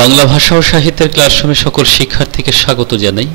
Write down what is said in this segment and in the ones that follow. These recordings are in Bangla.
বাংলা ভাষা ও সাহিত্যের ক্লাসরুমে সকল শিক্ষার্থীকে স্বাগত জানাই।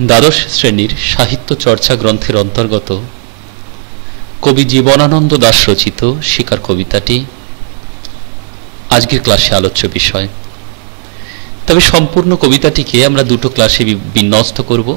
দ্বাদশ শ্রেণির সাহিত্য চর্চা গ্রন্থের অন্তর্গত কবি জীবনানন্দ দাস রচিত শিকার কবিতাটি আজকের ক্লাসে আলোচ্য বিষয়। তবে সম্পূর্ণ কবিতাটিকে আমরা দুটো ক্লাসে বিন্যস্ত করব,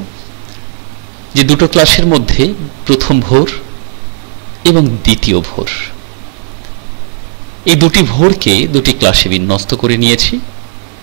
যে দুটো ক্লাসের মধ্যে প্রথম ভোর এবং দ্বিতীয় ভোর। এই দুটি ভোরকে দুটি ক্লাসে বিন্যস্ত করে নিয়েছি।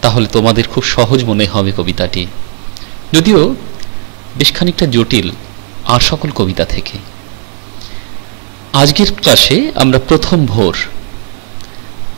তাহলে তোমাদের খুব সহজ মনে হবে কবিতাটি। যদিও বেশ খানিকটা জটিল আর সকল কবিতা থেকে। আজকের ক্লাসে আমরা প্রথম ভোর,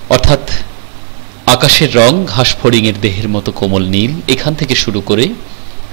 অর্থাৎ আকাশের রং ঘাস ফড়িংয়ের দেহের মতো কোমল নীল, এখান থেকে শুরু করে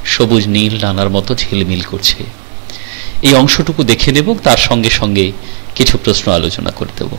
সবুজ নীল নানার মতো ঝিলমিল করছে। এই অংশটুকু দেখে নেব, তার সঙ্গে সঙ্গে কিছু প্রশ্ন আলোচনা করে দেব।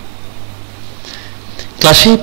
ক্লাসে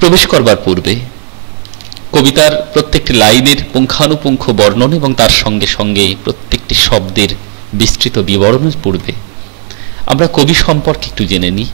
প্রবেশ করবার পূর্বে কবিতার প্রত্যেকটি লাইনের পুঙ্খানুপুঙ্খ বর্ণন এবং তার সঙ্গে সঙ্গে প্রত্যেকটি শব্দের বিস্তৃত বিবরণের পূর্বে আমরা কবি সম্পর্কে একটু জেনে নিই।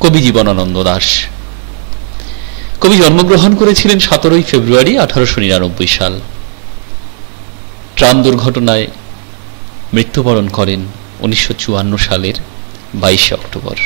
কবি জীবনানন্দ দাস। কবি জন্মগ্রহণ করেছিলেন সতেরোই ফেব্রুয়ারি আঠারোশো নিরানব্বই সাল। ট্রাম দুর্ঘটনায় মৃত্যুবরণ করেন উনিশশো চুয়ান্ন সালের বাইশে অক্টোবর।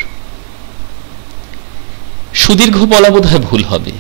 সুদীর্ঘ বলা বোধ ভুল হবে।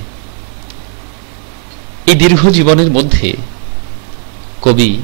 এই দীর্ঘ জীবনের মধ্যে কবি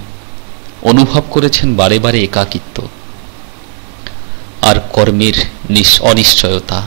অনুভব করেছেন বারে বারে একাকিত্ব আর কর্মের অনিশ্চয়তা।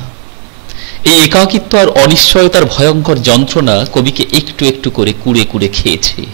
এই একাকিত্ব আর অনিশ্চয়তার ভয়ঙ্কর যন্ত্রণা কবিকে একটু একটু করে কুড়ে কুড়ে খেয়েছে।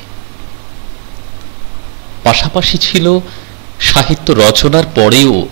পাশাপাশি ছিল সাহিত্য রচনার পরেও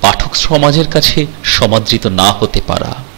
পাঠক সমাজের কাছে সমাদৃত না হতে পারা।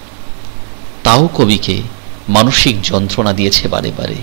তাও কবিকে মানসিক যন্ত্রণা দিয়েছে বারে বারে।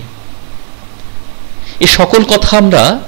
এ সকল কথা আমরা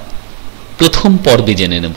প্রথম পর্বে জেনে নেব।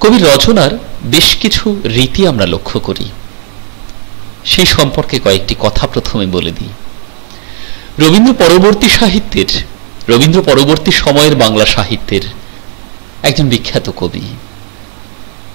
কবির রচনার বেশ কিছু রীতি আমরা লক্ষ্য করি। সেই সম্পর্কে কয়েকটি কথা প্রথমে বলে দিই। রবীন্দ্র পরবর্তী সাহিত্যের, রবীন্দ্র পরবর্তী সময়ের বাংলা সাহিত্যের একজন বিখ্যাত কবি।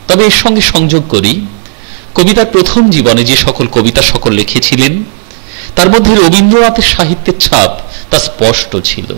তবে এর সঙ্গে সংযোগ করি কবিতার প্রথম জীবনে যে সকল কবিতা সকল লিখেছিলেন, তার মধ্যে রবীন্দ্রনাথের সাহিত্যের ছাপ তা স্পষ্ট ছিল।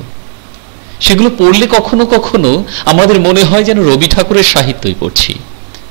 সেগুলো পড়লে কখনো কখনো আমাদের মনে হয় যেন রবি ঠাকুরের সাহিত্যই পড়ছি।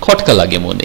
খটকা লাগে মনে।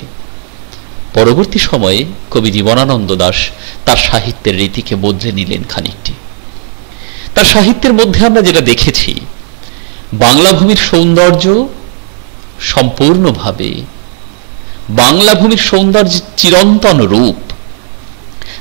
পরবর্তী সময়ে কবি জীবনানন্দ দাস তার সাহিত্যের রীতিকে বদলে নিলেন খানিকটি। তার সাহিত্যের মধ্যে আমরা যেটা দেখেছি বাংলা ভূমির সৌন্দর্য সম্পূর্ণভাবে বাংলা ভূমির সৌন্দর্য চিরন্তন রূপ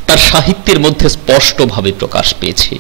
তার সাহিত্যের মধ্যে স্পষ্টভাবে প্রকাশ পেয়েছে।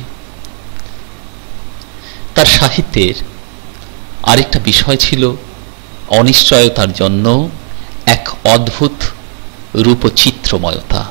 তার সাহিত্যের আরেকটা বিষয় ছিল অনিশ্চয়তার জন্য এক অদ্ভুত রূপচিত্রময়তা।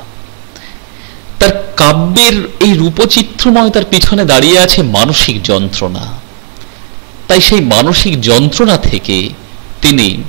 তার কাব্যের এই রূপচিত্রময়তার পিছনে দাঁড়িয়ে আছে মানসিক যন্ত্রণা। তাই সেই মানসিক যন্ত্রণা থেকে তিনি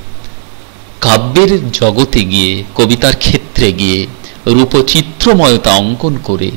কাব্যের জগতে গিয়ে, কবিতার ক্ষেত্রে গিয়ে, রূপচিত্রময়তা অঙ্কন করে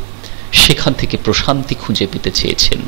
সেখান থেকে প্রশান্তি খুঁজে পেতে চেয়েছেন।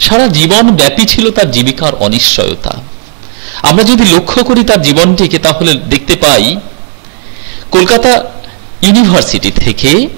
সারা জীবন ব্যাপী ছিল তার জীবিকার অনিশ্চয়তা। আমরা যদি লক্ষ্য করি তার জীবনটিকে, তাহলে দেখতে পাই, কলকাতা ইউনিভার্সিটি থেকে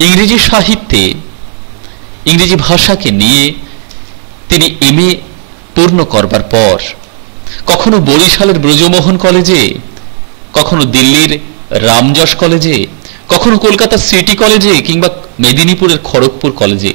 ইংরেজি সাহিত্যে, ইংরেজি ভাষাকে নিয়ে তিনি এম পূর্ণ করবার পর কখনো বরিশালের ব্রজমোহন কলেজে, কখনো দিল্লির রামযশ কলেজে, কখনো কলকাতা সিটি কলেজে কিংবা মেদিনীপুরের খড়গপুর কলেজে,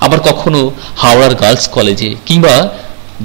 আবার কখনো হাওড়ার গার্লস কলেজে কিংবা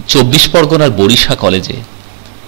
চব্বিশ পরগনার বরিশা কলেজে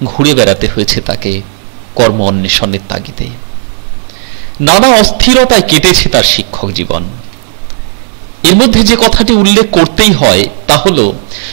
ঘুরে বেড়াতে হয়েছে তাকে কর্ম অন্বেষণের তাগিদে। নানা অস্থিরতায় কেটেছে তার শিক্ষক জীবন। এর মধ্যে যে কথাটি উল্লেখ করতেই হয় তা হল,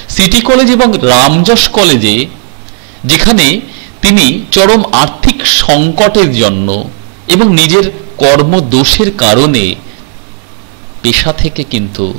সিটি কলেজ এবং রামযশ কলেজে যেখানে তিনি চরম আর্থিক সংকটের জন্য এবং নিজের কর্মদোষের কারণে পেশা থেকে কিন্তু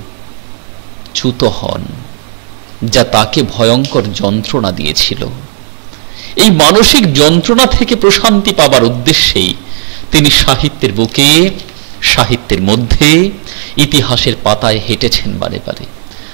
চ্যুত হন, যা তাকে ভয়ঙ্কর যন্ত্রণা দিয়েছিল। এই মানসিক যন্ত্রণা থেকে প্রশান্তি পাবার উদ্দেশ্যেই তিনি সাহিত্যের বুকে, সাহিত্যের মধ্যে, ইতিহাসের পাতায় হেঁটেছেন বারে বারে।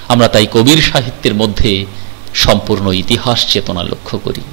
আমরা তাই কবির সাহিত্যের মধ্যে সম্পূর্ণ ইতিহাস চেতনা লক্ষ্য করি।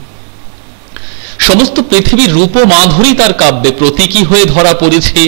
সমস্ত পৃথিবীর রূপ মাধুরী তার কাব্যে প্রতীকী হয়ে ধরা পড়েছে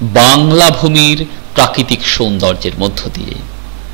বাংলা ভূমির প্রাকৃতিক সৌন্দর্যের মধ্য দিয়ে।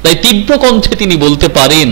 তাই তীব্র কণ্ঠে তিনি বলতে পারেন,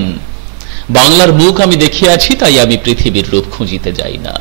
বাংলার মুখ আমি দেখিয়াছি, তাই আমি পৃথিবীর রূপ খুঁজিতে যাই না।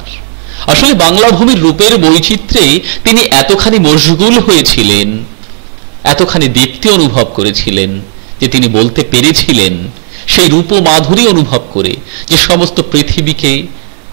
আসলে বাংলা ভূমির রূপের বৈচিত্র্যে তিনি এতখানি মশগুল হয়েছিলেন, এতখানি দীপ্তি অনুভব করেছিলেন যে তিনি বলতে পেরেছিলেন সেই রূপ মাধুরী অনুভব করে যে সমস্ত পৃথিবীকে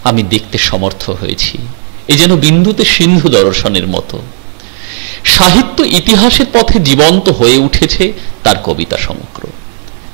আমি দেখতে সমর্থ হয়েছি। এ যেন বিন্দুতে সিন্ধু দর্শনের মতো। সাহিত্য ইতিহাসের পথে জীবন্ত হয়ে উঠেছে তার কবিতা সমগ্র।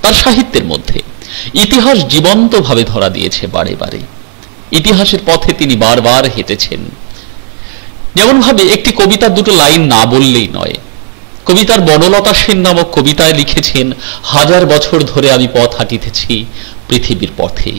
তার সাহিত্যের মধ্যে ইতিহাস জীবন্তভাবে ধরা দিয়েছে বারে বারে। ইতিহাসের পথে তিনি বারবার হেঁটেছেন। যেমন ভাবে একটি কবিতার দুটো লাইন না বললেই নয় কবিতার বনলতা সেন নামক কবিতায় লিখেছেন, হাজার বছর ধরে আমি পথ হাঁটিতেছি পৃথিবীর পথে।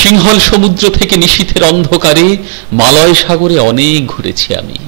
সিংহল সমুদ্র থেকে নিশীথের অন্ধকারে, মালয় সাগরে অনেক ঘুরেছি আমি।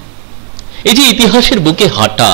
এই যে ইতিহাসের বুকে হাঁটা,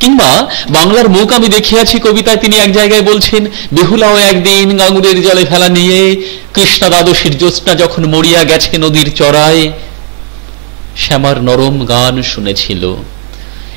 কিংবা বাংলার মুখ আমি দেখিয়াছি কবিতায় তিনি এক জায়গায় বলছেন, বেহুলাও একদিন গাঙ্গুরের জলে ফেলা নিয়ে কৃষ্ণা দ্বাদশীর জ্যোৎস্না যখন মরিয়া গেছে নদীর চড়ায়, শ্যামার নরম গান শুনেছিল।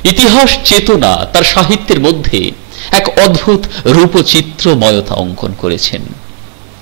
ইতিহাস চেতনা তার সাহিত্যের মধ্যে এক অদ্ভুত রূপচিত্রময়তা অঙ্কন করেছেন।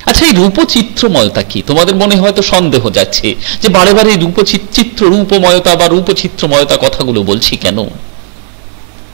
আচ্ছা এই রূপচিত্রময়তা কি? তোমাদের মনে হয়তো সন্দেহ যাচ্ছে যে বারে বারে রূপচিত্র রূপময়তা বা রূপচিত্রময়তা কথাগুলো বলছি কেন?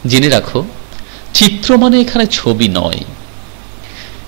জেনে রাখো, চিত্র মানে এখানে ছবি নয়।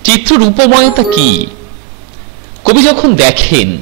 চিত্র রূপময়তা কি? কবি যখন দেখেন,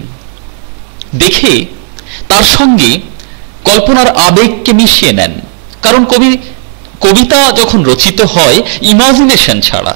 দেখে তার সঙ্গে কল্পনার আবেগকে মিশিয়ে নেন। কারণ কবি, কবিতা যখন রচিত হয় ইমাজিনেশন ছাড়া।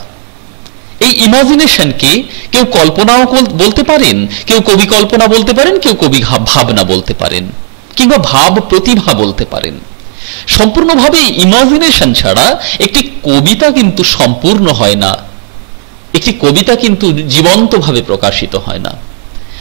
এই ইমাজিনেশনকে কেউ কল্পনাও বলতে পারেন, কেউ কবি কল্পনা বলতে পারেন, কেউ কবি ভাবনা বলতে পারেন, কিংবা ভাব প্রতিভা বলতে পারেন। সম্পূর্ণভাবে ইমাজিনেশন ছাড়া একটি কবিতা কিন্তু সম্পূর্ণ হয় না। একটি কবিতা কিন্তু জীবন্তভাবে প্রকাশিত হয় না।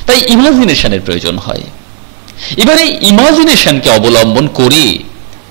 তাই ইমাজিনেশনের প্রয়োজন হয়। এবারে ইমাজিনেশনকে অবলম্বন করে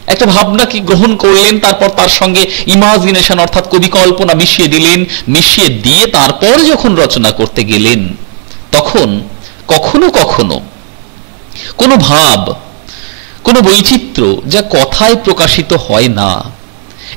একটা ভাবনা কি গ্রহণ করলেন, তারপর তার সঙ্গে ইমাজিনেশন অর্থাৎ কবি কল্পনা মিশিয়ে দিলেন, মিশিয়ে দিয়ে তারপর যখন রচনা করতে গেলেন, তখন কখনো কখনো কোনো ভাব, কোনো বৈচিত্র্য যা কথায় প্রকাশিত হয় না।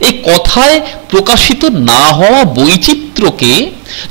এই কথায় প্রকাশিত না হওয়া বৈচিত্র্যকে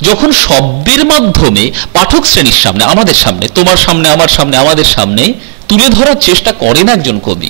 যখন শব্দের মাধ্যমে পাঠক শ্রেণির সামনে, আমাদের সামনে, তোমার সামনে, আমার সামনে, আমাদের সামনে তুলে ধরার চেষ্টা করেন একজন কবি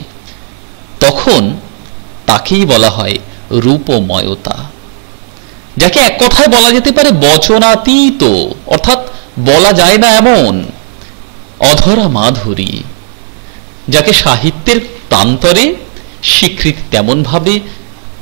তখন তাকেই বলা হয় রূপময়তা। যাকে এক কথায় বলা যেতে পারে বচনাতীত, অর্থাৎ বলা যায় না এমন, অধরা মাধুরী, যাকে সাহিত্যের প্রান্তরে স্বীকৃতি তেমনভাবে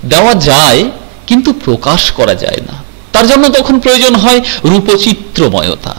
দেওয়া যায়, কিন্তু প্রকাশ করা যায় না। তার জন্য তখন প্রয়োজন হয় রূপচিত্রময়তা।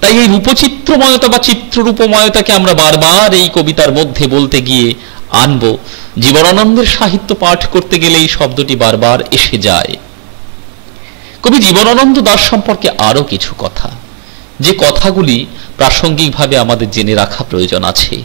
তাই এই রূপচিত্রময়তা বা চিত্ররূপময়তাকে আমরা বারবার এই কবিতার মধ্যে বলতে গিয়ে আনব। জীবনানন্দের সাহিত্য পাঠ করতে গেলে এই শব্দটি বারবার এসে যায়। কবি জীবনানন্দ দাস সম্পর্কে আরও কিছু কথা, যে কথাগুলি প্রাসঙ্গিকভাবে আমাদের জেনে রাখা প্রয়োজন আছে।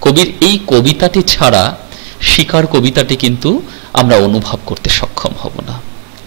কবির এই কবিতাটি ছাড়া শিকার কবিতাটি কিন্তু আমরা অনুভব করতে সক্ষম হব না।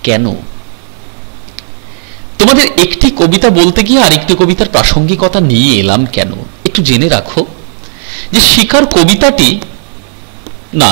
কেন? তোমাদের একটি কবিতা বলতে গিয়ে আরেকটি কবিতার প্রাসঙ্গিকতা নিয়ে এলাম কেন? একটু জেনে রাখো যে শিকার কবিতাটি না,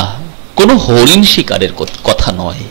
কোনো হরিণ শিকারের কথা নয়।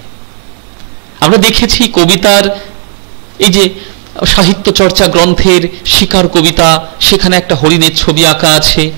আমরা দেখেছি কবিতার এই যে সাহিত্য চর্চা গ্রন্থের শিকার কবিতা, সেখানে একটা হরিণের ছবি আঁকা আছে,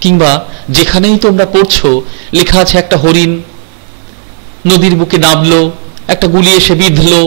কিংবা যেখানেই তোমরা পড়ছো, লেখা আছে একটা হরিণ, নদীর বুকে নামলো, একটা গুলি এসে বিঁধলো,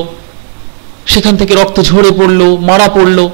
সেখান থেকে রক্ত ঝরে পড়ল, মারা পড়ল।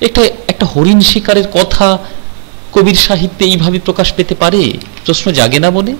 একটা একটা হরিণ শিকারের কথা কবির সাহিত্যে এইভাবে প্রকাশ পেতে পারে? প্রশ্ন জাগে না মনে?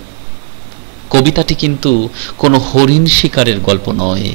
কবিতাটি কিন্তু কোনো হরিণ শিকারের গল্প নয়।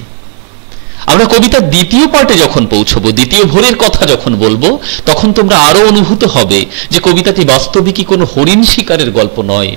আমরা কবিতার দ্বিতীয় পার্টে যখন পৌঁছবো, দ্বিতীয় ভোরের কথা যখন বলব, তখন তোমরা আরও অনুভূত হবে যে কবিতাটি বাস্তবিকই কোনো হরিণ শিকারের গল্প নয়।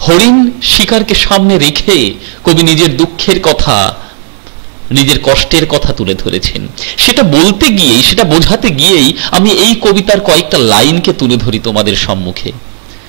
হরিণ শিকারকে সামনে রেখে কবি নিজের দুঃখের কথা নিজের কষ্টের কথা তুলে ধরেছেন। সেটা বলতে গিয়েই, সেটা বোঝাতে গিয়েই আমি এই কবিতার কয়েকটা লাইনকে তুলে ধরি তোমাদের সম্মুখে।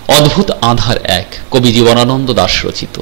অদ্ভুত আধার এক, কবি জীবনানন্দ দাস রচিত।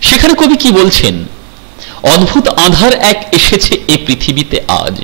সেখানে কবি কি বলছেন? অদ্ভুত আধার এক এসেছে এ পৃথিবীতে আজ।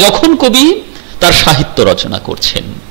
যখন কবি তার সাহিত্য রচনা করছেন।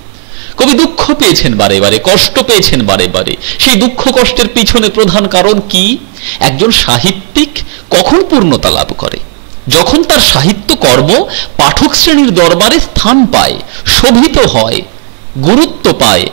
কবি দুঃখ পেয়েছেন বারে বারে, কষ্ট পেয়েছেন বারে বারে। সেই দুঃখ কষ্টের পিছনে প্রধান কারণ কি? একজন সাহিত্যিক কখন পূর্ণতা লাভ করে? যখন তার সাহিত্য কর্ম পাঠক শ্রেণির দরবারে স্থান পায়, শোভিত হয়, গুরুত্ব পায়,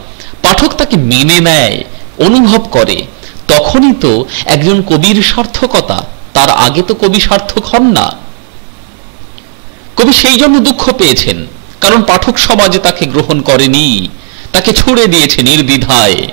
পাঠক তাকে মেনে নেয়, অনুভব করে, তখনই তো একজন কবির সার্থকতা, তার আগে তো কবি সার্থক হন না। কবি সেই জন্য দুঃখ পেয়েছেন। কারণ পাঠক সমাজে তাকে গ্রহণ করেনি, তাকে ছুড়ে দিয়েছে নির্দ্বিধায়।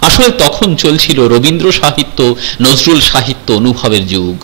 আসলে তখন চলছিল রবীন্দ্র সাহিত্য, নজরুল সাহিত্য অনুভবের যুগ।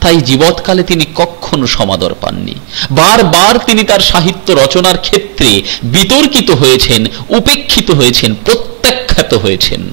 তাই জীবৎকালে তিনি কখনো সমাদর পাননি। বারবার তিনি তার সাহিত্য রচনার ক্ষেত্রে বিতর্কিত হয়েছেন, উপেক্ষিত হয়েছেন, প্রত্যাখ্যাত হয়েছেন।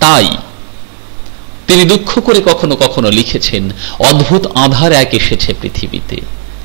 তাই তিনি দুঃখ করে কখনো কখনো লিখেছেন, অদ্ভুত আধার এক এসেছে পৃথিবীতে।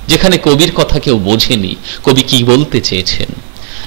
যেখানে কবির কথা কেউ বোঝেনি, কবি কি বলতে চেয়েছেন?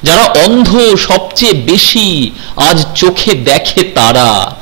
যারা অন্ধ সবচেয়ে বেশি আজ চোখে দেখে তারা।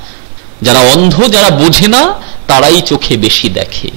যারা অন্ধ যারা বোঝে না, তারাই চোখে বেশি দেখে।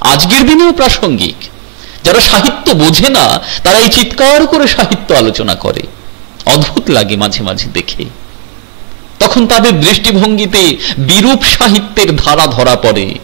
আজকের দিনেও প্রাসঙ্গিক। যারা সাহিত্য বোঝে না, তারাই চিৎকার করে সাহিত্য আলোচনা করে। অদ্ভুত লাগে মাঝে মাঝে দেখে। তখন তাদের দৃষ্টিভঙ্গিতে বিরূপ সাহিত্যের ধারা ধরা পড়ে।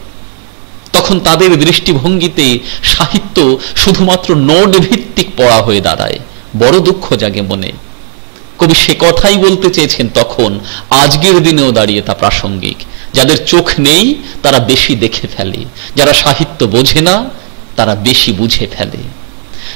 তখন তাদের দৃষ্টিভঙ্গিতে সাহিত্য শুধুমাত্র নোট ভিত্তিক পড়া হয়ে দাঁড়ায়। বড় দুঃখ জাগে মনে। কবি সে কথাই বলতে চেয়েছেন তখন, আজকের দিনেও দাঁড়িয়ে তা প্রাসঙ্গিক। যাদের চোখ নেই, তারা বেশি দেখে ফেলে। যারা সাহিত্য বোঝে না, তারা বেশি বুঝে ফেলে।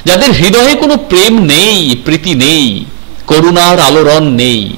যাদের হৃদয়ে কোনো প্রেম নেই, প্রীতি নেই, করুণার আলোড়ন নেই,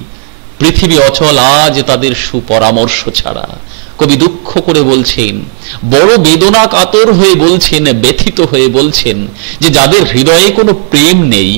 পৃথিবী অচল আজ তাদের সুপরামর্শ ছাড়া। কবি দুঃখ করে বলছেন, বড় বেদনা কাতর হয়ে বলছেন, ব্যথিত হয়ে বলছেন যে যাদের হৃদয়ে কোনো প্রেম নেই,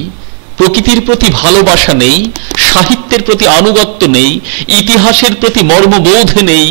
প্রকৃতির প্রতি ভালোবাসা নেই, সাহিত্যের প্রতি আনুগত্য নেই, ইতিহাসের প্রতি মর্মবোধ নেই,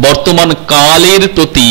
বর্তমান কালের প্রতি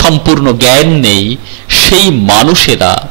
সম্পূর্ণ জ্ঞান নেই, সেই মানুষেরা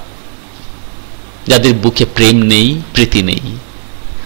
যাদের বুকে প্রেম নেই, প্রীতি নেই,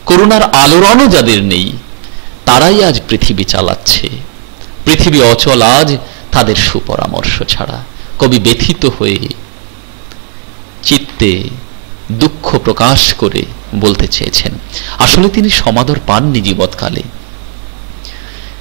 করুণার আলোড়নও যাদের নেই, তারাই আজ পৃথিবী চালাচ্ছে। পৃথিবী অচল আজ তাদের সুপরামর্শ ছাড়া। কবি ব্যথিত হয়ে চিত্তে দুঃখ প্রকাশ করে বলতে চেয়েছেন, আসলে তিনি সমাদর পাননি জীবৎকালে।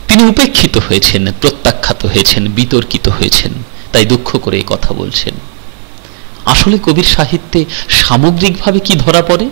তিনি উপেক্ষিত হয়েছেন, প্রত্যাখ্যাত হয়েছেন, বিতর্কিত হয়েছেন, তাই দুঃখ করে কথা বলছেন। আসলে কবির সাহিত্যে সামগ্রিকভাবে কি ধরা পড়ে?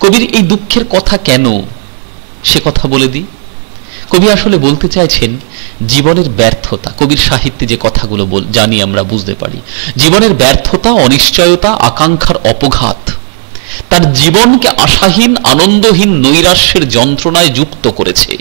কবির এই দুঃখের কথা কেন? সে কথা বলে দিই। কবি আসলে বলতে চাইছেন, জীবনের ব্যর্থতা। কবির সাহিত্যে যে কথাগুলো জানি আমরা বুঝতে পারি। জীবনের ব্যর্থতা, অনিশ্চয়তা, আকাঙ্ক্ষার অপঘাত। তার জীবনকে আশাহীন, আনন্দহীন নৈরাশ্যের যন্ত্রণায় যুক্ত করেছে।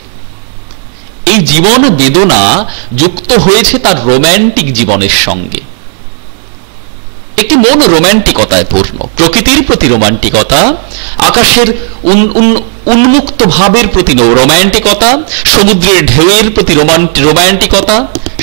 এই জীবন বেদনা যুক্ত হয়েছে তার রোম্যান্টিক জীবনের সঙ্গে। একটি মন রোম্যান্টিকতায় পূর্ণ। প্রকৃতির প্রতি রোমান্টিকতা, আকাশের উন্মুক্ত ভাবের প্রতি রোম্যান্টিকতা সমুদ্রের ঢেউয়ের প্রতি রোম্যান্টিকতা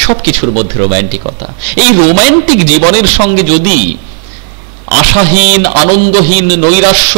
সবকিছুর মধ্যে রোম্যান্টিকতা এই রোম্যান্টিক জীবনের সঙ্গে যদি আশাহীন, আনন্দহীন, নৈরাশ্য,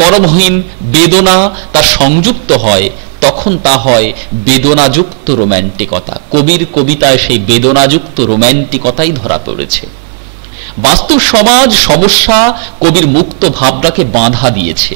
কর্মহীন বেদনা তার সংযুক্ত হয়, তখন তা হয় বেদনাযুক্ত রোম্যান্টিকতা কবির কবিতায় সেই বেদনাযুক্ত রোম্যান্টিকতাই ধরা পড়েছে। বাস্তব সমাজ সমস্যা কবির মুক্ত ভাবটাকে বাঁধা দিয়েছে।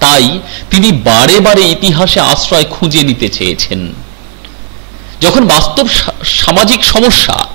তাই তিনি বারে বারে ইতিহাসে আশ্রয় খুঁজে নিতে চেয়েছেন। যখন বাস্তব সামাজিক সমস্যা,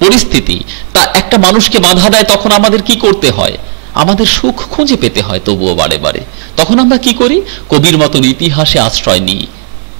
পরিস্থিতি, তা একটা মানুষকে বাধা দেয়, তখন আমাদের কি করতে হয়? আমাদের সুখ খুঁজে পেতে হয় তবুও বারে বারে। তখন আমরা কি করি? কবির মতন ইতিহাসে আশ্রয় নিই।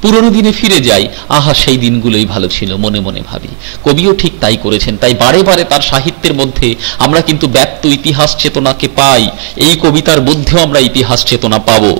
পুরনো দিনে ফিরে যাই। আহা, সেই দিনগুলোই ভালো ছিল, মনে মনে ভাবি। কবিও ঠিক তাই করেছেন, তাই বারে বারে তার সাহিত্যের মধ্যে আমরা কিন্তু ব্যক্ত ইতিহাস চেতনাকে পাই। এই কবিতার মধ্যেও আমরা ইতিহাস চেতনা পাব।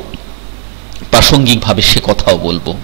প্রাসঙ্গিকভাবে সে কথাও বলব।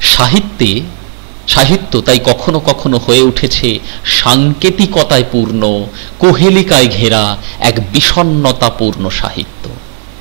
সাহিত্যে, সাহিত্য তাই কখনো কখনো হয়ে উঠেছে সাংকেতিকতায় পূর্ণ, কোহেলিকায় ঘেরা এক বিষণ্নতাপূর্ণ সাহিত্য।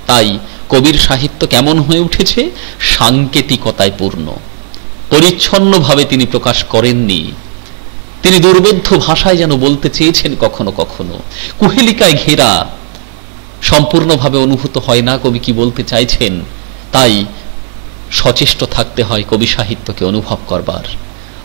তাই কবির সাহিত্য কেমন হয়ে উঠেছে? সাংকেতিকতায় পূর্ণ। পরিচ্ছন্নভাবে তিনি প্রকাশ করেননি। তিনি দুর্বোধ্য ভাষায় যেন বলতে চেয়েছেন কখনো কখনো। কুহেলিকায় ঘেরা, সম্পূর্ণভাবে অনুভূত হয় না কবি কি বলতে চাইছেন। তাই সচেষ্ট থাকতে হয় কবি সাহিত্যকে অনুভব করবার।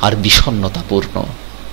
আর বিষণ্নতাপূর্ণ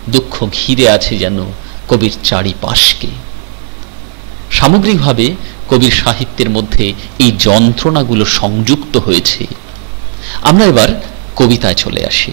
দুঃখ ঘিরে আছে যেন কবির চারিপাশকে। সামগ্রিকভাবে কবির সাহিত্যের মধ্যে এই যন্ত্রণাগুলো সংযুক্ত হয়েছে। আমরা এবার কবিতায় চলে আসি।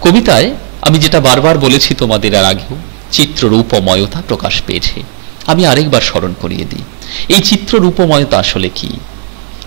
কবিতায় আমি যেটা বারবার বলেছি তোমাদের আর আগেও, চিত্ররূপময়তা প্রকাশ পেয়েছে। আমি আরেকবার স্মরণ করিয়ে দিই। এই চিত্ররূপময়তা আসলে কি?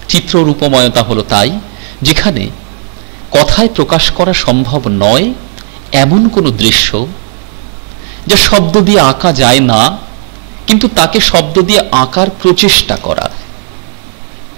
চিত্ররূপময়তা হলো তাই যেখানে কথায় প্রকাশ করা সম্ভব নয় এমন কোনো দৃশ্য যা শব্দ দিয়ে আঁকা যায় না কিন্তু তাকে শব্দ দিয়ে আঁকার প্রচেষ্টা করা।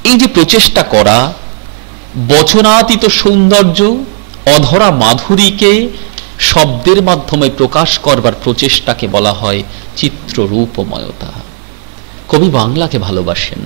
এই যে প্রচেষ্টা করা, বচনাতীত সৌন্দর্য, অধরা মাধুরীকে শব্দের মাধ্যমে প্রকাশ করবার প্রচেষ্টাকে বলা হয় চিত্ররূপময়তা। কবি বাংলাকে ভালোবাসেন।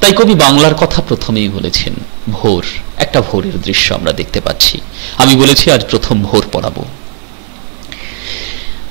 তাই কবি বাংলার কথা প্রথমেই বলেছেন, ভোর, একটা ভোরের দৃশ্য আমরা দেখতে পাচ্ছি। আমি বলেছি, আজ প্রথম ভোর পড়াবো।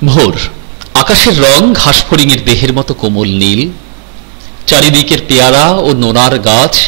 ভোর আকাশের রং ঘাস ফড়িংয়ের দেহের মতো কোমল নীল, চারিদিকের পেয়ারা ও নোনার গাছ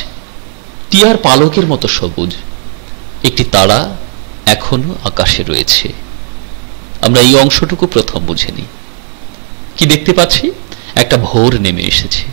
টিয়ার পালকের মতো সবুজ। একটি তারা এখনও আকাশে রয়েছে। আমরা এই অংশটুকু প্রথম বুঝে কি দেখতে পাচ্ছি? একটা ভোর নেমে এসেছে।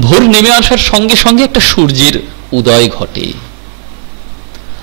ভোর নেমে আসার সঙ্গে সঙ্গে একটা সূর্যের উদয় ঘটে।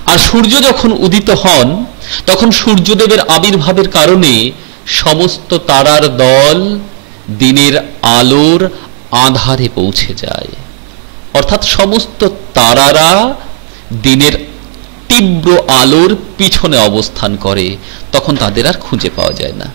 আর সূর্য যখন উদিত হন, তখন সূর্যদেবের আবির্ভাবের কারণে সমস্ত তারার দল দিনের আলোর আধারে পৌঁছে যায়। অর্থাৎ সমস্ত তারারা দিনের তীব্র আলোর পিছনে অবস্থান করে, তখন তাদের আর খুঁজে পাওয়া যায় না।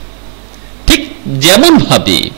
ঠিক যেমন ভাবে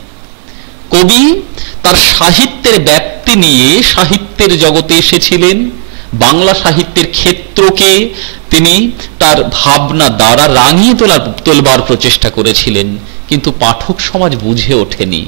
কবি তার সাহিত্যের ব্যাপ্তি নিয়ে সাহিত্যের জগতে এসেছিলেন, বাংলা সাহিত্যের ক্ষেত্রকে তিনি তার ভাবনা দ্বারা রাঙিয়ে তোলার, তোলবার প্রচেষ্টা করেছিলেন। কিন্তু পাঠক সমাজ বুঝে ওঠেনি।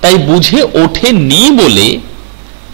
তাই বুঝে ওঠেনি বলে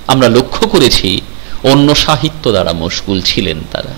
আমরা লক্ষ্য করেছি, অন্য সাহিত্য দ্বারা মশগুল ছিলেন তারা।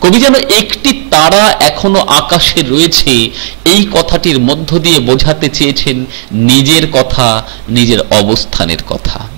কবি যেন একটি তারা এখনও আকাশে রয়েছে, এই কথাটির মধ্য দিয়ে বোঝাতে চেয়েছেন নিজের কথা, নিজের অবস্থানের কথা।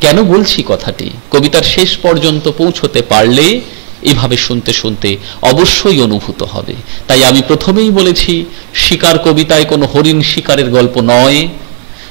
কেন বলছি কথাটি? কবিতার শেষ পর্যন্ত পৌঁছতে পারলে এভাবে শুনতে শুনতে অবশ্যই অনুভূত হবে। তাই আমি প্রথমেই বলেছি, শিকার কবিতায় কোনো হরিণ শিকারের গল্প নয়।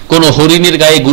কোনো হরিণের গায়ে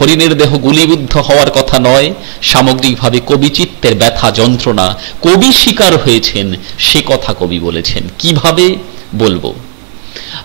হরিণের দেহ গুলিবিদ্ধ হওয়ার কথা নয়। সামগ্রিকভাবে কবি চিত্তের ব্যথা যন্ত্রণা, কবি শিকার হয়েছেন, সে কথা কবি বলেছেন। কীভাবে? বলব।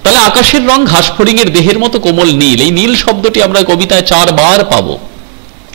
তাহলে আকাশের রং ঘাস ফড়িংয়ের দেহের মতো কোমল নীল। এই নীল শব্দটি আমরা কবিতায় চারবার পাব।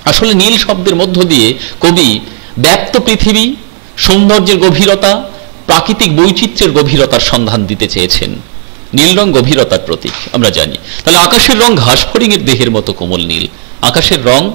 আসলে নীল শব্দের মধ্য দিয়ে কবি ব্যাপ্ত পৃথিবী সৌন্দর্যের গভীরতা, প্রাকৃতিক বৈচিত্র্যের গভীরতার সন্ধান দিতে চেয়েছেন। নীল রং গভীরতার প্রতীক, আমরা জানি। তাহলে আকাশের রং ঘাস ফড়িংয়ের দেহের মতো কোমল নীল। আকাশের রং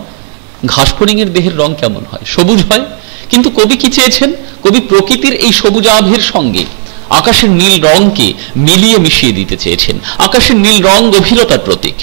ঘাস ফড়িংয়ের দেহের রং কেমন হয়? সবুজ হয়। কিন্তু কবি কি চেয়েছেন? কবি প্রকৃতির এই সবুজ আভের সঙ্গে আকাশের নীল রংকে মিলিয়ে মিশিয়ে দিতে চেয়েছেন। আকাশের নীল রং গভীরতার প্রতীক।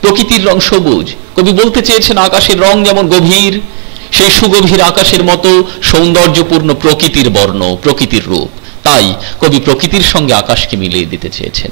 প্রকৃতির রং সবুজ। কবি বলতে চেয়েছেন আকাশের রং যেমন গভীর সেই সুগভীর আকাশের মতো সৌন্দর্যপূর্ণ প্রকৃতির বর্ণ, প্রকৃতির রূপ। তাই কবি প্রকৃতির সঙ্গে আকাশকে মিলিয়ে দিতে চেয়েছেন।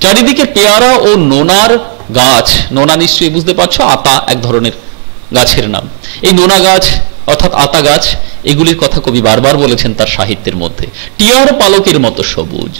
চারিদিকে পেয়ারা ও নোনার গাছ। নোনা নিশ্চয়ই বুঝতে পারছ, আতা এক ধরনের গাছের নাম। এই নোনা গাছ, অর্থাৎ আতা গাছ, এগুলির কথা কবি বারবার বলেছেন তার সাহিত্যের মধ্যে। টিয়ার পালকের মতো সবুজ।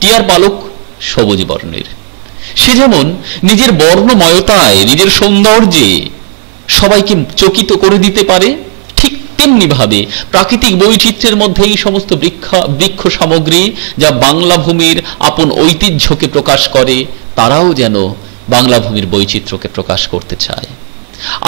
টিয়ার পালক সবুজ বর্ণের। সে যেমন নিজের বর্ণময়তায়, নিজের সৌন্দর্যে সবাইকে চকিত করে দিতে পারে, ঠিক তেমনি ভাবে প্রাকৃতিক বৈচিত্র্যের মধ্যে এই সমস্ত বৃক্ষ বৃক্ষ সামগ্রী যা বাংলা ভূমির আপন ঐতিহ্যকে প্রকাশ করে, তারাও যেন বাংলা ভূমির বৈচিত্র্যকে প্রকাশ করতে চায়।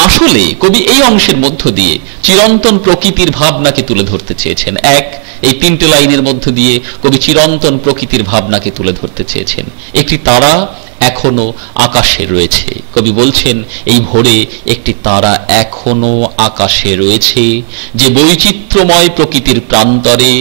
আসলে কবি এই অংশের মধ্য দিয়ে চিরন্তন প্রকৃতির ভাবনাকে তুলে ধরতে চেয়েছেন। এক, এই তিনটে লাইনের মধ্য দিয়ে কবি চিরন্তন প্রকৃতির ভাবনাকে তুলে ধরতে চেয়েছেন। একটি তারা এখনও আকাশে রয়েছে। কবি বলছেন, এই ভোরে একটি তারা এখনও আকাশে রয়েছে, যে বৈচিত্র্যময় প্রকৃতির প্রান্তরে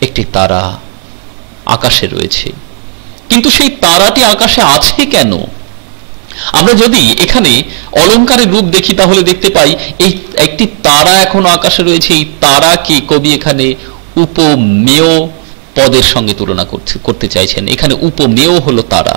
একটি তারা আকাশে রয়েছে। কিন্তু সেই তারাটি আকাশে আছে কেন? আমরা যদি এখানে অলঙ্কারের রূপ দেখি, তাহলে দেখতে পাই, এই একটি তারা এখনও আকাশে রয়েছে, এই তারাকে কবি এখানে উপমেয় পদের সঙ্গে তুলনা করতে চাইছেন। এখানে উপমেয় হলো তারা।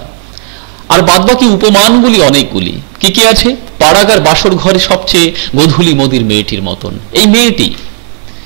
আর বাদবাকি উপমানগুলি অনেকগুলি। কি কি আছে? পাড়াগার বাসর ঘরে সবচেয়ে গধুলি মদির মেয়েটির মতন। এই মেয়েটি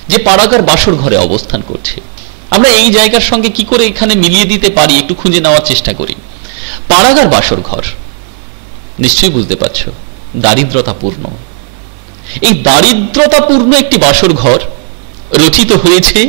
যে পাড়াগার বাসর ঘরে অবস্থান করছে। আমরা এই জায়গার সঙ্গে কি করে এখানে মিলিয়ে দিতে পারি, একটু খুঁজে নেওয়ার চেষ্টা করি। পাড়াগার বাসর ঘর। নিশ্চয়ই বুঝতে পারছ, দারিদ্রতাপূর্ণ। এই দারিদ্রতাপূর্ণ একটি বাসর ঘর রচিত হয়েছে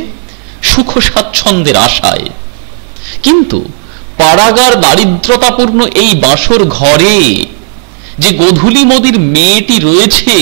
সুখ স্বাচ্ছন্দ্যের আশায়। কিন্তু পাড়াগার দারিদ্রতাপূর্ণ এই বাসর ঘরে, যে গধুলি মদির মেয়েটি রয়েছে।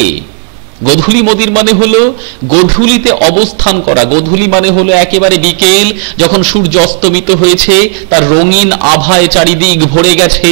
গধুলি মদির মানে হলো গধুলিতে অবস্থান করা। গধুলি মানে হলো একেবারে বিকেল, যখন সূর্য অস্তমিত হয়েছে, তার রঙিন আভায় চারিদিক ভরে গেছে,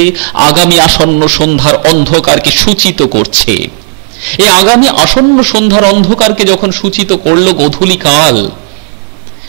আগামী আসন্ন সন্ধ্যার অন্ধকারকে সূচিত করছে। এই আগামী আসন্ন সন্ধ্যার অন্ধকারকে যখন সূচিত করল গধুলি কাল,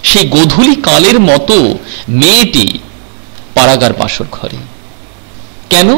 সেই গধুলি কালের মতো মেয়েটি পাড়াগার বাসর ঘরে। কেন?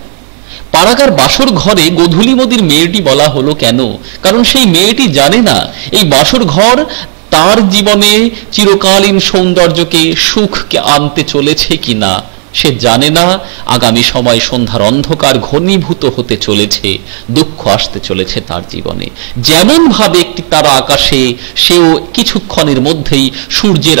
পাড়াগার বাসর ঘরে গধুলি মদির মেয়েটি বলা হলো কেন? কারণ সেই মেয়েটি জানে না, এই বাসর ঘর তার জীবনে চিরকালীন সৌন্দর্যকে, সুখকে আনতে চলেছে কিনা সে জানে না। আগামী সময় সন্ধ্যার অন্ধকার ঘনীভূত হতে চলেছে, দুঃখ আসতে চলেছে তার জীবনে। যেমন ভাবে একটি তারা আকাশে, সেও কিছুক্ষণের মধ্যেই সূর্যের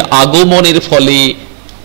আগমনের ফলে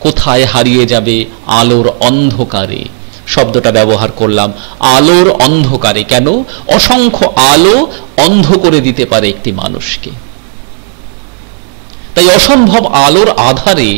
কোথায় হারিয়ে যাবে আলোর অন্ধকারে? শব্দটা ব্যবহার করলাম, আলোর অন্ধকারে। কেন? অসংখ্য আলো অন্ধ করে দিতে পারে একটি মানুষকে। তাই অসম্ভব আলোর আধারে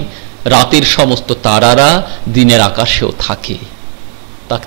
রাতের সমস্ত তারারা দিনের আকাশেও থাকে।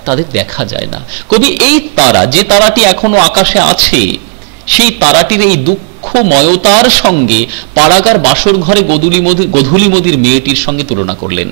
তাদের দেখা যায় না। কবি এই তারা, যে তারাটি এখনও আকাশে আছে, সেই তারাটির এই দুঃখময়তার সঙ্গে পাড়াগার বাসর ঘরে গধুলি মদির মেয়েটির সঙ্গে তুলনা করলেন।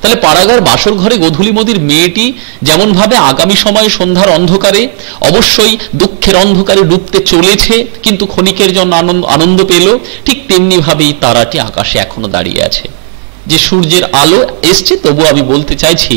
তাহলে পাড়াগার বাসর ঘরে গধুলি মদির মেয়েটি যেমন ভাবে আগামী সময়ে সন্ধ্যার অন্ধকারে অবশ্যই দুঃখের অন্ধকারে ডুবতে চলেছে, কিন্তু ক্ষণিকের জন্য আনন্দ আনন্দ পেল, ঠিক তেমনি ভাবেই তারাটি আকাশে এখনও দাঁড়িয়ে আছে। যে সূর্যের আলো এসছে তবু আমি বলতে চাইছি,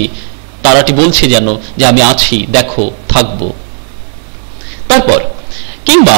তারাটি বলছে যেন যে আমি আছি, দেখো, থাকব। তারপর, কিংবা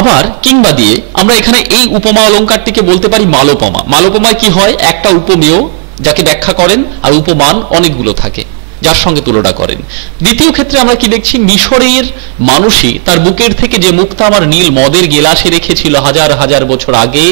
আবার কিংবা দিয়ে আমরা এখানে এই উপমা অলঙ্কারটিকে বলতে পারি মালোপমা। মালোপমায় কি হয়? একটা উপমেয় যাকে ব্যাখ্যা করেন আর উপমান অনেকগুলো থাকে, যার সঙ্গে তুলনা করেন। দ্বিতীয় ক্ষেত্রে আমরা কি দেখছি? মিশরের মানুষই তার বুকের থেকে যে মুক্তা আমার নীল মদের গেলাসে রেখেছিল হাজার হাজার বছর আগে,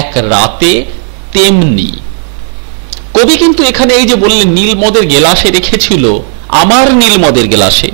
এক রাতে তেমনি। কবি কিন্তু এখানে এই যে বললেন, নীল মদের গেলাসে রেখেছিল, আমার নীল মদের গেলাসে।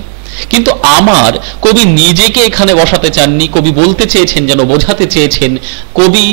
কিন্তু আমার কবি নিজেকে এখানে বসাতে চাননি, কবি বলতে চেয়েছেন যেন বোঝাতে চেয়েছেন, কবি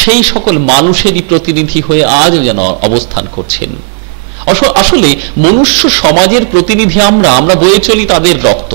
সেই সকল মানুষেরই প্রতিনিধি হয়ে আজও যেন অবস্থান করছেন। আসলে মনুষ্য সমাজের প্রতিনিধি আমরা আমরা বয়ে চলি তাদের রক্ত।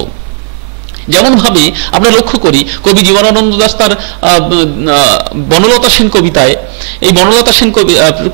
যেমন ভাবে আমরা লক্ষ্য করি কবি জীবনানন্দ দাস তার বনলতা সেন কবিতায়, এই বনলতা সেন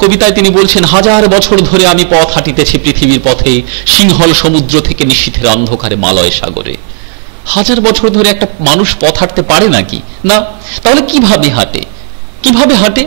কবিতায় তিনি বলছেন, হাজার বছর ধরে আমি পথ হাঁটিতেছি পৃথিবীর পথে, সিংহল সমুদ্র থেকে নিশীথের অন্ধকারে মালয় সাগরে। হাজার বছর ধরে একটা মানুষ পথ হাঁটতে পারে নাকি? না। তাহলে কীভাবে হাঁটে? কীভাবে হাঁটে?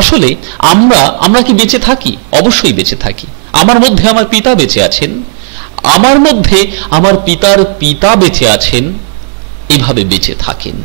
আসলে আমরা আমরা কি বেঁচে থাকি? অবশ্যই বেঁচে থাকি। আমার মধ্যে আমার পিতা বেঁচে আছেন। আমার মধ্যে আমার পিতার পিতা বেঁচে আছেন। এভাবে বেঁচে থাকেন।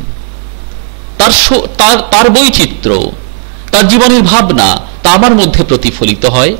তার তার তার বৈচিত্র্য, তার জীবনের ভাবনা তা আমার মধ্যে প্রতিফলিত হয়।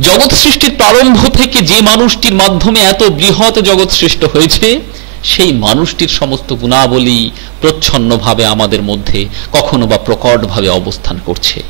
জগৎ সৃষ্টির প্রারম্ভ থেকে যে মানুষটির মাধ্যমে এত বৃহৎ জগৎ সৃষ্ট হয়েছে, সেই মানুষটির সমস্ত গুণাবলী প্রচ্ছন্নভাবে আমাদের মধ্যে কখনো বা প্রকটভাবে অবস্থান করছে।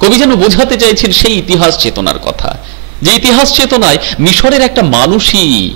কবি যেন বোঝাতে চাইছেন সেই ইতিহাস চেতনার কথা। যে ইতিহাস চেতনায় মিশরের একটা মানুষই,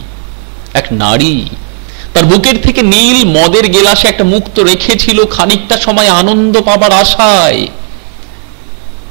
এক নারী তার বুকের থেকে নীল মদের গেলাসে একটা মুক্ত রেখেছিল খানিকটা সময় আনন্দ পাবার আশায়।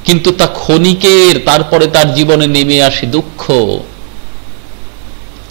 কিন্তু তা ক্ষণিকের, তারপরে তার জীবনে নেমে আসে দুঃখ।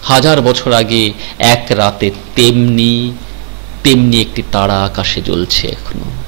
হাজার বছর আগে এক রাতে তেমনি তেমনি একটি তারা আকাশে জ্বলছে এখনও।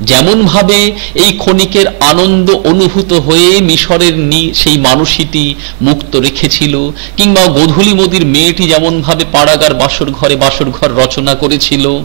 যেমন ভাবে এই ক্ষণিকের আনন্দ অনুভূত হয়ে মিশরের সেই মানুষটি মুক্ত রেখেছিল, কিংবা গধুলি মদির মেয়েটি যেমন ভাবে পাড়াগার বাসর ঘরে বাসর ঘর রচনা করেছিল,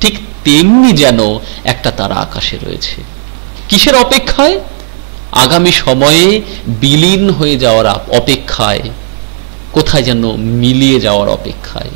ঠিক তেমনি যেন একটা তারা আকাশে রয়েছে। কিসের অপেক্ষায়? আগামী সময়ে বিলীন হয়ে যাওয়ার অপেক্ষায়। কোথায় যেন মিলিয়ে যাওয়ার অপেক্ষায়।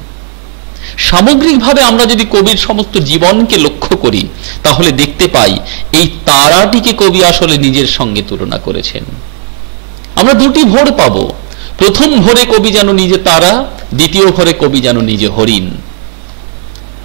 সামগ্রিকভাবে আমরা যদি কবির সমস্ত জীবনকে লক্ষ্য করি, তাহলে দেখতে পাই এই তারাটিকে কবি আসলে নিজের সঙ্গে তুলনা করেছেন। আমরা দুটি ভোর পাব। প্রথম ভোরে কবি যেন নিজে তারা, দ্বিতীয় ভোরে কবি যেন নিজে হরিণ।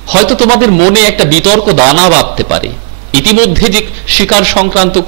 হয়তো তোমাদের মনে একটা বিতর্ক দানা বাঁধতে পারে। ইতিমধ্যে যে শিকার সংক্রান্ত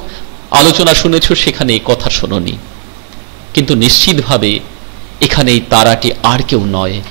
আলোচনা শুনেছ, সেখানে এই কথা শোনি কিন্তু নিশ্চিতভাবে এখানে এই তারাটি আর কেউ নয়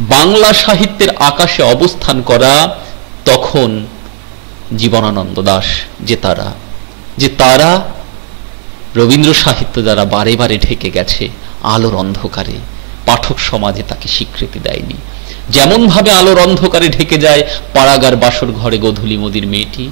বাংলা সাহিত্যের আকাশে অবস্থান করা তখন জীবনানন্দ দাস, যে তারা যে তারা রবীন্দ্র সাহিত্য দ্বারা বারে বারে ঢেকে গেছে আলোর অন্ধকারে। পাঠক সমাজে তাকে স্বীকৃতি দেয়নি। যেমনভাবে আলোর অন্ধকারে ঢেকে যায় পাড়াগার বাসর ঘরে গধুলি মোদির মেয়েটি,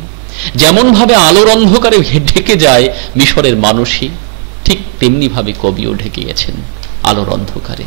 যেমনভাবে আলোর অন্ধকারে ঢেকে যায় মিশরের মানুষই, ঠিক তেমনিভাবে কবিও ঢেকে গেছেন আলোর অন্ধকারে।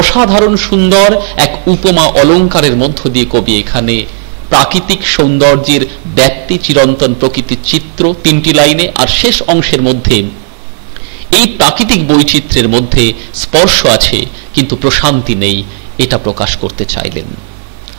অসাধারণ সুন্দর এক উপমা অলঙ্কারের মধ্য দিয়ে কবি এখানে। প্রাকৃতিক সৌন্দর্যের ব্যক্তি চিরন্তন প্রকৃতির চিত্র তিনটি লাইনে আর শেষ অংশের মধ্যে। এই প্রাকৃতিক বৈচিত্র্যের মধ্যে স্পর্শ আছে, কিন্তু প্রশান্তি নেই, এটা প্রকাশ করতে চাইলেন।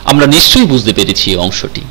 আমরা নিশ্চয়ই বুঝতে পেরেছি এই অংশটি।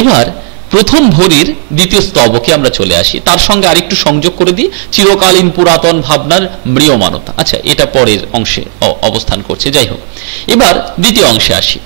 এবার প্রথম ভরির দ্বিতীয় স্তবকে আমরা চলে আসি। তার সঙ্গে আরেকটু সংযোগ করে দিই। চিরকালীন পুরাতন ভাবনার মৃয়মানতা আচ্ছা এটা পরের অংশে অবস্থান করছে। যাই হোক, এবার দ্বিতীয় অংশে আসি।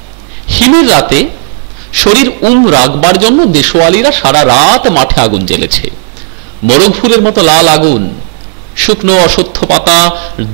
হিমের রাতে শরীর উম রাখবার জন্য দেশওয়ালিরা সারা রাত মাঠে আগুন জ্বেলেছে। মোরগ ফুলের মতো লাল আগুন, শুকনো অসত্য পাতা,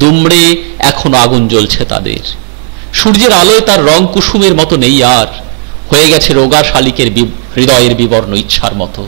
দুমড়ে এখনও আগুন জ্বলছে তাদের। সূর্যের আলোয় তার রং কুসুমের মতো নেই আর। হয়ে গেছে রোগা শালিকের হৃদয়ের বিবর্ণ ইচ্ছার মতো।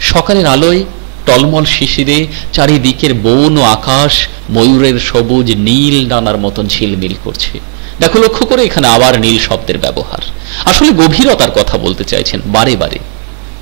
সকালের আলোয় টলমল শিশিরে, চারিদিকের বন ও আকাশ ময়ূরের সবুজ নীল ডানার মতন ঝিলমিল করছে। দেখো, লক্ষ্য করে এখানে আবার নীল শব্দের ব্যবহার। আসলে গভীরতার কথা বলতে চাইছেন বারে বারে।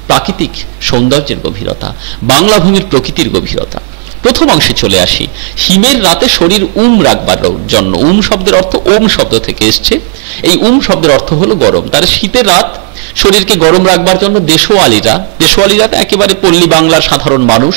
প্রাকৃতিক সৌন্দর্যের গভীরতা বাংলা ভূমির প্রকৃতির গভীরতা। প্রথম অংশে চলে আসি। হিমের রাতে শরীর উম রাখবার জন্য। উম শব্দের অর্থ ওম শব্দ থেকে এসছে। এই উম শব্দের অর্থ হলো গরম। তার শীতের রাত শরীরকে গরম রাখবার জন্য দেশওয়ালিরা দেশওয়ালিরা একেবারে পল্লী বাংলার সাধারণ মানুষ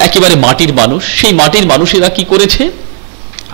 একেবারে মাটির মানুষ। সেই মাটির মানুষেরা কি করেছে?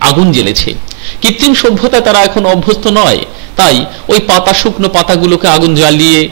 আগুন জ্বেলেছে। কৃত্রিম সভ্যতায় তারা এখন অভ্যস্ত নয়। তাই ওই পাতা, শুকনো পাতাগুলোকে আগুন জ্বালিয়ে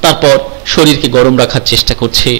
তারপর শরীরকে গরম রাখার চেষ্টা করছে।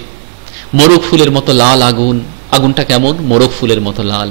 মোরগ ফুলের মতো লাল আগুন। আগুনটা কেমন? মোরগ ফুলের মতো লাল।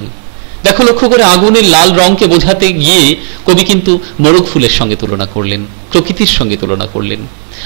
দেখো, লক্ষ্য করে আগুনের লাল রংকে বোঝাতে গিয়ে কবি কিন্তু মোরগ ফুলের সঙ্গে তুলনা করলেন, প্রকৃতির সঙ্গে তুলনা করলেন।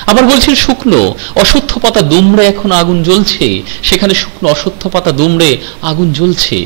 আবার বলছেন, শুকনো, অসত্য পাতা দুমড়ে এখন আগুন জ্বলছে। সেখানে শুকনো, অসত্য পাতা দুমড়ে আগুন জ্বলছে।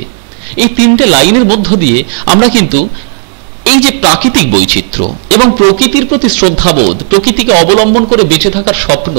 এই তিনটে লাইনের মধ্য দিয়ে আমরা কিন্তু এই যে প্রাকৃতিক বৈচিত্র্য এবং প্রকৃতির প্রতি শ্রদ্ধাবোধ, প্রকৃতিকে অবলম্বন করে বেঁচে থাকার স্বপ্ন,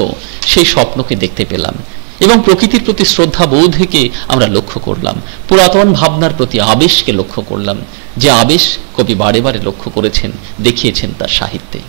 সেই স্বপ্নকে দেখতে পেলাম। এবং প্রকৃতির প্রতি শ্রদ্ধা বোধকে আমরা লক্ষ্য করলাম। পুরাতন ভাবনার প্রতি আবেশকে লক্ষ্য করলাম, যে আবেশ কবি বারে বারে লক্ষ্য করেছেন, দেখিয়েছেন তার সাহিত্যে।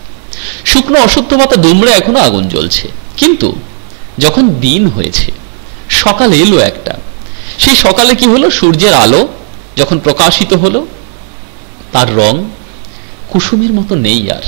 শুকনো অসত্যমতা দুমড়ে এখনও আগুন জ্বলছে। কিন্তু যখন দিন হয়েছে, সকাল এলো একটা। সেই সকালে কি হলো? সূর্যের আলো যখন প্রকাশিত হলো, তার রং কুসুমের মতো নেই আর।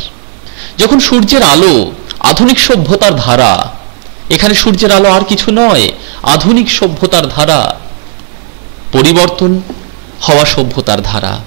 যখন সূর্যের আলো আধুনিক সভ্যতার ধারা এখানে সূর্যের আলো আর কিছু নয়, আধুনিক সভ্যতার ধারা, পরিবর্তন হওয়া সভ্যতার ধারা।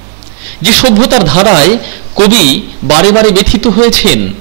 যে সভ্যতার ধারায় কবি বারে বারে ব্যথিত হয়েছেন,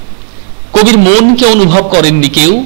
কবির মনকে অনুভব করেননি কেউ,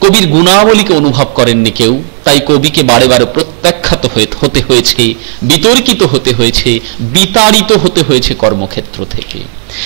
কবির গুণাবলীকে অনুভব করেননি কেউ, তাই কবিকে বারে বারে প্রত্যাখ্যাত হতে হয়েছে, বিতর্কিত হতে হয়েছে, বিতাড়িত হতে হয়েছে কর্মক্ষেত্র থেকে।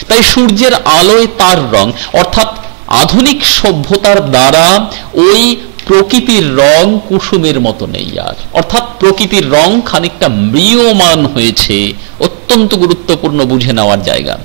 তাই সূর্যের আলোয় তার রং, অর্থাৎ আধুনিক সভ্যতার দ্বারা ওই প্রকৃতির রং কুসুমের মতো নেই আর। অর্থাৎ প্রকৃতির রং খানিকটা ম্রিয়মান হয়েছে, অত্যন্ত গুরুত্বপূর্ণ বুঝে নেওয়ার জায়গা।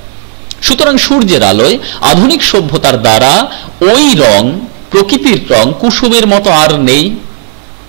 সুতরাং সূর্যের আলোয় আধুনিক সভ্যতার দ্বারা ওই রং, প্রকৃতির রং কুসুমের মতো আর নেই,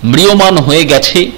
ম্রিয়মান হয়ে গেছে।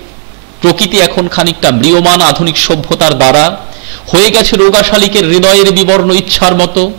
প্রকৃতি এখন খানিকটা ম্রিয়মান আধুনিক সভ্যতার দ্বারা। হয়ে গেছে রোগাশালিকের হৃদয়ের বিবর্ণ ইচ্ছার মতো।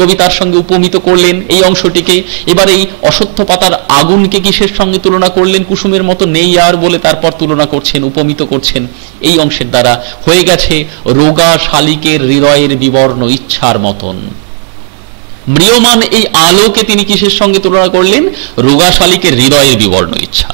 কবিতার সঙ্গে উপমিত করলেন এই অংশটিকে। এবার এই অসত্য পাতার আগুনকে কিসের সঙ্গে তুলনা করলেন? কুসুমের মতো নেই আর বলে তারপর তুলনা করছেন, উপমিত করছেন। এই অংশের দ্বারা হয়ে গেছে রোগা শালিকের হৃদয়ের বিবর্ণ ইচ্ছার মতন। মৃয়মান এই আলোকে তিনি কিসের সঙ্গে তুলনা করলেন? রোগা শালিকের হৃদয়ের বিবর্ণ ইচ্ছা।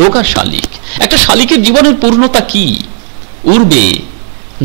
রোগা শালিক, একটা শালিকের জীবনের পূর্ণতা কি? উড়বে,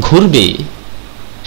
ঘুরবে,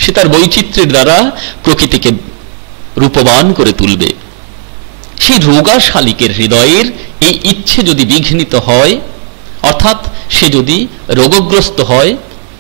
সে তার বৈচিত্র্যের দ্বারা প্রকৃতিকে রূপবান করে তুলবে। সেই রোগা শালিকের হৃদয়ের এই ইচ্ছে যদি বিঘ্নিত হয়, অর্থাৎ সে যদি রোগগ্রস্ত হয়,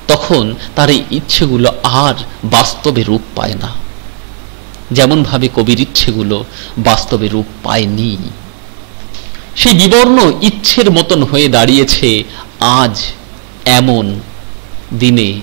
তখন তার এই ইচ্ছেগুলো আর বাস্তবে রূপ পায় না। যেমনভাবে কবির ইচ্ছেগুলো বাস্তবে রূপ পায়নি। সেই বিবর্ণ ইচ্ছের মতন হয়ে দাঁড়িয়েছে আজ এমন দিনে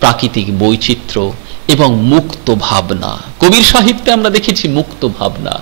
প্রাকৃতিক বৈচিত্র্য এবং মুক্ত ভাবনা। কবির সাহিত্যে আমরা দেখেছি মুক্ত ভাবনা।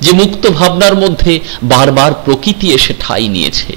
যে মুক্ত ভাবনার মধ্যে বারবার প্রকৃতি এসে ঠাই নিয়েছে।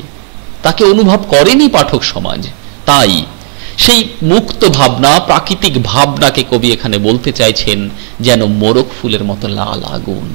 তাকে অনুভব করেনি পাঠক সমাজ। তাই সেই মুক্ত ভাবনা, প্রাকৃতিক ভাবনাকে কবি এখানে বলতে চাইছেন যেন মোরক ফুলের মতো লাল আগুন।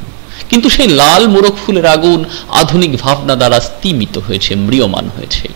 কিন্তু সেই লাল মোরক ফুলের আগুন আধুনিক ভাবনা দ্বারা স্তিমিত হয়েছে, ম্রিয়মান হয়েছে।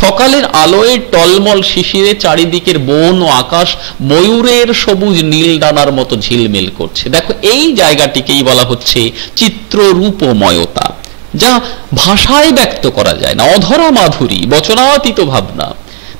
সকালের আলোয় টলমল শিশিরে চারিদিকের বন ও আকাশ ময়ূরের সবুজ নীল ডানার মতো ঝিলমিল করছে। দেখো, এই জায়গাটিকেই বলা হচ্ছে চিত্ররূপময়তা, যা ভাষায় ব্যক্ত করা যায় না, অধরা মাধুরী, বচনাতীত ভাবনা।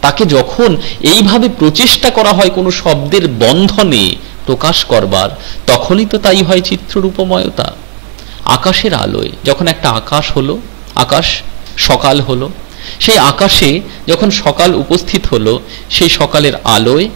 তাকে যখন এইভাবে প্রচেষ্টা করা হয় কোনো শব্দের বন্ধনে প্রকাশ করবার, তখনই তো তাই হয় চিত্ররূপময়তা। আকাশের আলোয়, যখন একটা আকাশ হলো, আকাশ সকাল হলো সেই আকাশে যখন সকাল উপস্থিত হলো, সেই সকালের আলোয়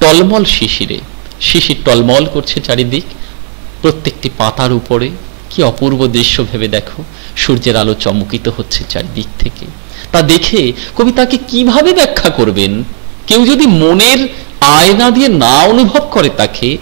টলমল শিশিরে। শিশির টলমল করছে চারিদিক, প্রত্যেকটি পাতার উপরে। কি অপূর্ব দৃশ্য ভেবে দেখো, সূর্যের আলো চমকিত হচ্ছে চারিদিক থেকে। তা দেখে কবি তাকে কীভাবে ব্যাখ্যা করবেন? কেউ যদি মনের আয়না দিয়ে না অনুভব করে তাকে,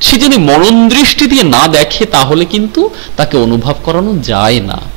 সে যদি মরণ দৃষ্টি দিয়ে না দেখে, তাহলে কিন্তু তাকে অনুভব করানো যায় না।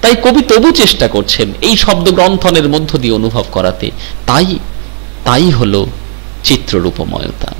তাই কবি তবু চেষ্টা করছেন এই শব্দ গ্রন্থনের মধ্য দিয়ে অনুভব করাতে। তাই তাই হলো চিত্ররূপময়তা।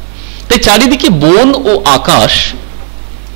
তাই চারিদিকে বন ও আকাশ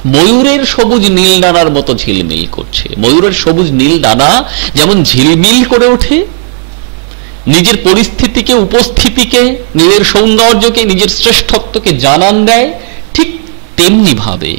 ময়ূরের সবুজ নীল ডানার মতো ঝিলমিল করছে। ময়ূরের সবুজ নীল ডানা যেমন ঝিলমিল করে ওঠে, নিজের পরিস্থিতিকে, উপস্থিতিকে, নিজের সৌন্দর্যকে, নিজের শ্রেষ্ঠত্বকে জানান দেয়, ঠিক তেমনি ভাবে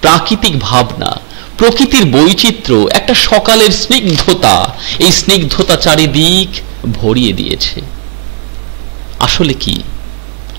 প্রাকৃতিক ভাবনা প্রকৃতির বৈচিত্র্য, একটা সকালের স্নিগ্ধতা, এই স্নিগ্ধতা চারিদিক ভরিয়ে দিয়েছে। আসলে কি?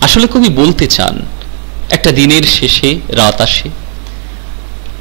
আসলে কবি বলতে চান, একটা দিনের শেষে রাত আসে।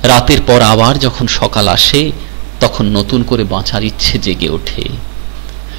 রাতের পর আবার যখন সকাল আসে, তখন নতুন করে বাঁচার ইচ্ছে জেগে ওঠে।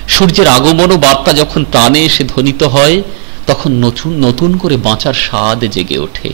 সূর্যের আগমন ও বার্তা যখন প্রাণে এসে ধ্বনিত হয়, তখন নতুন নতুন করে বাঁচার স্বাদ জেগে ওঠে।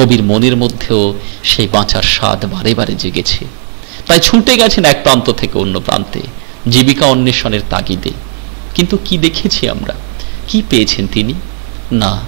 কবির মনের মধ্যেও সেই বাঁচার স্বাদ বারে বারে জেগেছে। তাই ছুটে গেছেন এক প্রান্ত থেকে অন্য প্রান্তে, জীবিকা অন্বেষণের তাগিদে। কিন্তু কি দেখেছি আমরা? কি পেয়েছেন তিনি? না,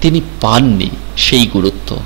তিনি পাননি সেই গুরুত্ব,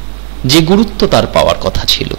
যে গুরুত্ব তার পাওয়ার কথা ছিল,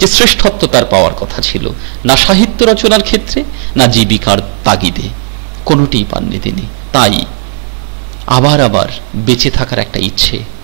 যে শ্রেষ্ঠত্ব তার পাওয়ার কথা ছিল, না সাহিত্য রচনার ক্ষেত্রে, না জীবিকার তাগিদে। কোনোটিই পাননি তিনি। তাই আবার আবার বেঁচে থাকার একটা ইচ্ছে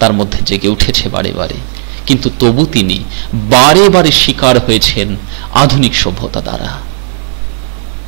তার মধ্যে জেগে উঠেছে বারে বারে। কিন্তু তবু তিনি বারে বারে শিকার হয়েছেন আধুনিক সভ্যতা দ্বারা,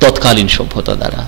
তৎকালীন সভ্যতা দ্বারা।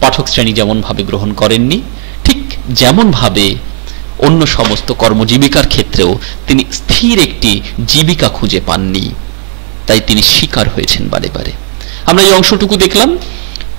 পাঠক শ্রেণি যেমন ভাবে গ্রহণ করেননি, ঠিক যেমন ভাবে অন্য সমস্ত কর্মজীবিকার ক্ষেত্রেও তিনি স্থির একটি জীবিকা খুঁজে পাননি, তাই তিনি শিকার হয়েছেন বারে বারে। আমরা এই অংশটুকু দেখলাম,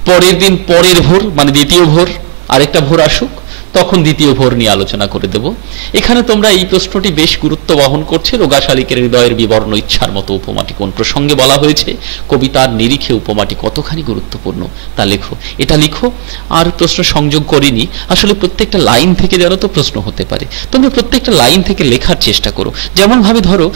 পরের দিন পরের ভোর মানে দ্বিতীয় ভোর, আরেকটা ভোর আসুক তখন দ্বিতীয় ভোর নিয়ে আলোচনা করে দেব। এখানে তোমরা এই প্রশ্নটি বেশ গুরুত্ব বহন করছে। রোগা শালিকের হৃদয়ের বিবর্ণ ইচ্ছার মতো উপমাটি কোন প্রসঙ্গে বলা হয়েছে? কবিতার নিরিখে উপমাটি কতখানি গুরুত্বপূর্ণ? তা লেখো। এটা লিখো। আর প্রশ্ন সংযোগ করিনি। আসলে প্রত্যেকটা লাইন থেকে যেন তো প্রশ্ন হতে পারে। তোমরা প্রত্যেকটা লাইন থেকে লেখার চেষ্টা করো। যেমন ভাবে ধরো,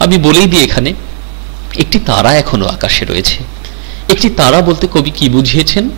আমি বলেই দিই এখানে, একটি তারা এখনও আকাশে রয়েছে। একটি তারা বলতে কবি কি বুঝিয়েছেন?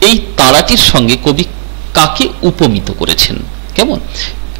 এই তারাটির সঙ্গে কবি কাকে উপমিত করেছেন? কেমন?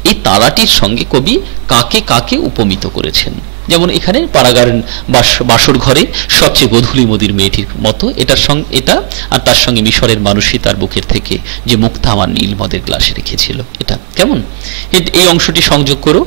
এই তারাটির সঙ্গে কবি কাকে কাকে উপমিত করেছেন? যেমন এখানে পাড়াগার বাসর ঘরে সবচেয়ে গধুলি মোদির মেয়েটির মতো এটার সঙ্গে এটা আর তার সঙ্গে মিশরের মানুষই তার বুকের থেকে যে মুক্তা আমার নীল মদের গ্লাসে রেখেছিল, এটা। কেমন? এই অংশটি সংযোগ করো,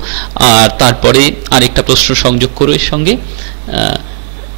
আর তারপরে আরেকটা প্রশ্ন সংযোগ করো এর সঙ্গে।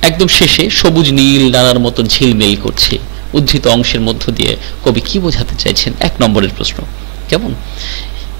একদম শেষে সবুজ নীল ডানার মতো ঝিলমিল করছে। উদ্ধৃত অংশের মধ্য দিয়ে কবি কি বোঝাতে চাইছেন? এক নম্বরের প্রশ্ন। কেমন?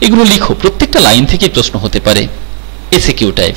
এগুলো লিখো, প্রত্যেকটা লাইন থেকে প্রশ্ন হতে পারে। এসে কিউ টাইপ।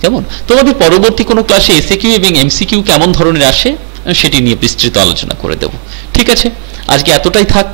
কেমন? তোমাদের পরবর্তী কোনো ক্লাসে এসে কিউ এবং এমসিকিউ কেমন ধরনের আসে? সেটি নিয়ে বিস্তৃত আলোচনা করে দেব। ঠিক আছে? আজকে এতটাই থাক।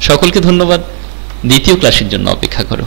সকলকে ধন্যবাদ। দ্বিতীয় ক্লাসের জন্য অপেক্ষা করো।